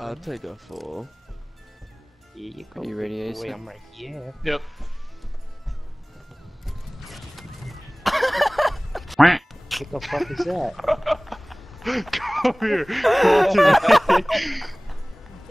I'll take a full. Here you go. Are you ready, Ace? boy, I'm right here. Yep. What the fuck is that? Come here. Come to me.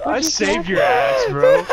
I saved your ass, bro.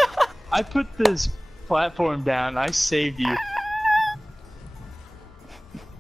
I put this platform down. I saved you.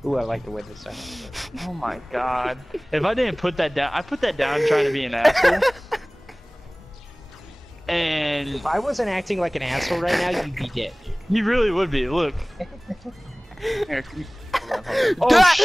Ooh, I like the way this sounds. Oh my god. If I didn't put that down, I put that down trying to be an asshole. And If I wasn't acting like an asshole right now, you'd be dead. You really would be. Look. Here, can you- Oh, Ah! sh-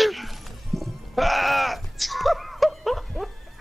Ah!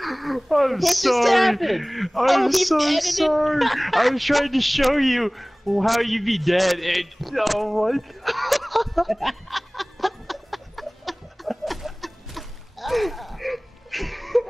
I'm just sorry. I'm Oh, so edited. sorry. I was trying to show you how you'd be dead. And, oh my god.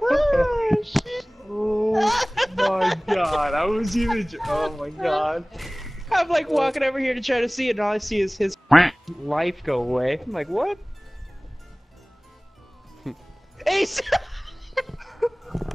oh, shit. Oh my god. I was even. Oh my god. I'm like oh. walking over here to try to see it, and all I see is his life go away. I'm like, what? Ace!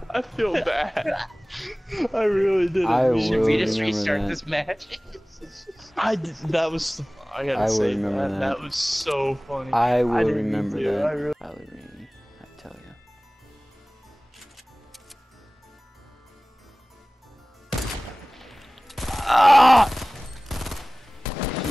I feel bad. I really did. I mean will it. we just restart that. this match? I did, that was. I gotta I say that, that. that was so funny. I will didn't mean remember to, that. I really- Ah!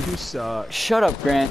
You suck. Shut up, Grant.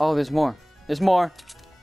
Oh, there's more. There's more.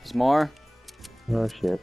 There's more. Oh shit.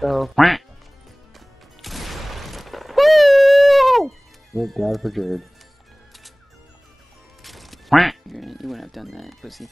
Oh. Thank God for Jared. Grant, you wouldn't have done that, pussy.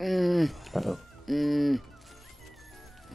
Mm. Uh-oh. Mm.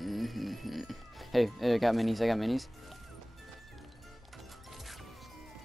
Mm-hmm. Hey, I got minis. I got minis.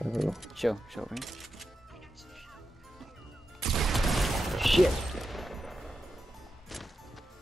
Uh-oh. Show, show, right? Shit.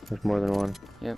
There's more than one. Yep.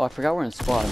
Oh, I forgot we're in squads.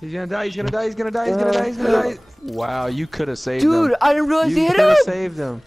He's gonna die. He's gonna die. He's gonna die. He's gonna uh, die. He's gonna die. Wow, you could have saved him. Dude, I didn't realize you you hit could have him. saved him.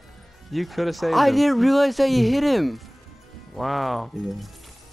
You could have saved I him. didn't realize that you hit him. Wow, Yeah.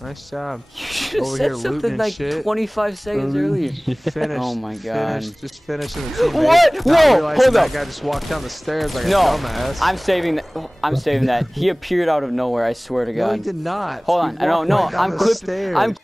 Nice job. You should have said something like shit. 25 seconds earlier. Finish. Oh my God. Finish, just finishing the teammate. What? Whoa, realizing hold that up. guy just walked down the stairs like No, a dumbass. I'm saving that. I'm saving that. He appeared out of nowhere. I swear to no, he God. did not. Hold on. I don't know. I'm the clipped. stairs. I'm.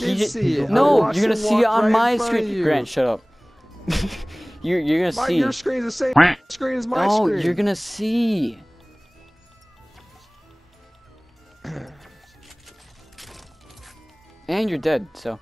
You did ju- see it. No, you're gonna see it on right my in front of screen. you. Grant, shut up. you're you're gonna My, see. your screen's the same screen as my No, screen. you're gonna see. And you're dead, so.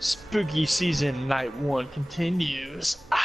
Spooky season night one continues.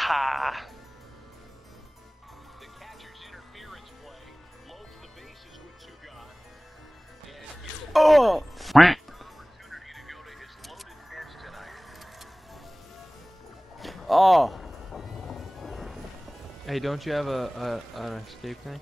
don't you have a, a an escape thing?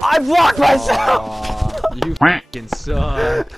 I blocked myself. Aw, you fucking suck.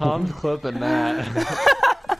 I'm clipping that. Man.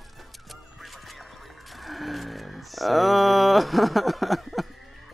Uh,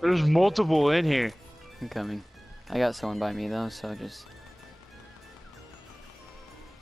There's multiple in here. I'm coming. I got someone by me though, so just.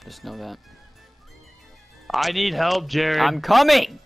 Just know that. I need help, Jared. I'm coming!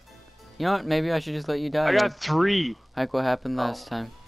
You know what? Maybe I should just let you die. I like- got three. Like what happened last time.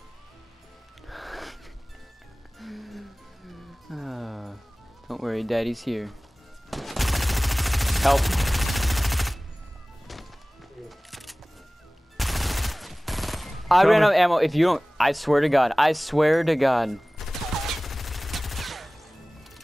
Ah, don't worry, Daddy's here. Help. I ran out of ammo. If you don't, I swear to God, I swear to God.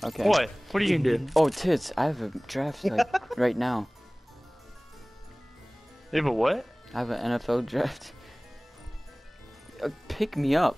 Okay. What? What are you gonna do? Oh, tits! I have a draft like right now. You have a what? I have an NFL draft. Uh, pick me up.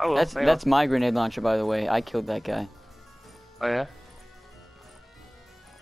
Oh, well, That's hang on. that's my grenade launcher, by the way. I killed that guy. Oh yeah.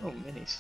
Oh minis.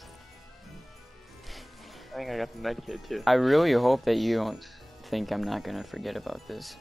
I think I got the med kit too. I really hope that you don't think I'm not gonna forget about this.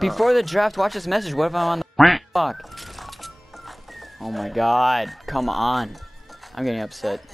Before the draft, watch this message. What if I'm on the fuck? Oh my god! Come on! I'm getting upset.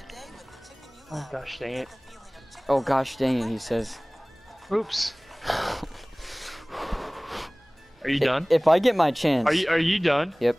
Oh gosh dang it. Oh gosh dang it! He says. Oops. Are you "I- done? If I get my chance, Are you are you done? Yep.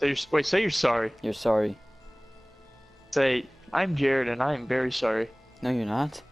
Say you're, wait, say you're sorry. you're sorry. Say I'm Jared and I am very sorry. No, you're not.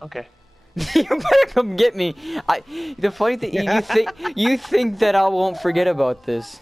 Okay. you better come get me. I. The funny thing, you, you think you think that I won't forget about this,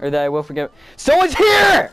or that I will forget. Someone's here!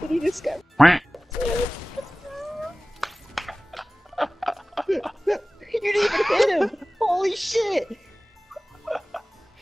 What he just got.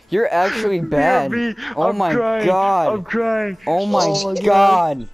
You're actually bad. Oh I'm my crying. god. I'm crying. Oh my Oh my god.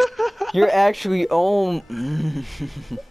You're actually oh.